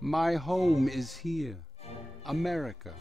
My home is here, America,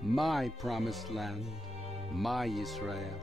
my promised land, my Israel.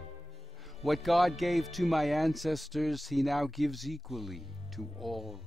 What God gave to my ancestors, He now gives equally to all.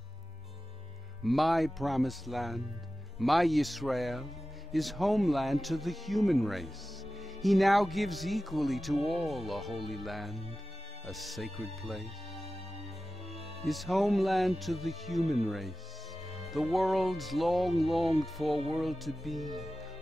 My promised land, my Israel, is homeland to the human race. He now gives equally to all a holy land, a sacred place. Is homeland to the human race, the world's long longed for world to be,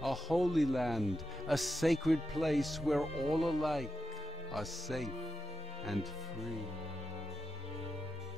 a holy land, a sacred place where all alike are safe and free.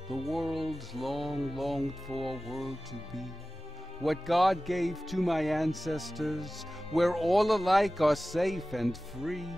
The world's long longed for world to be, what God gave to my ancestors, where all alike are safe and free.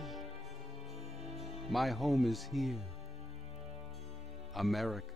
My home is here, America.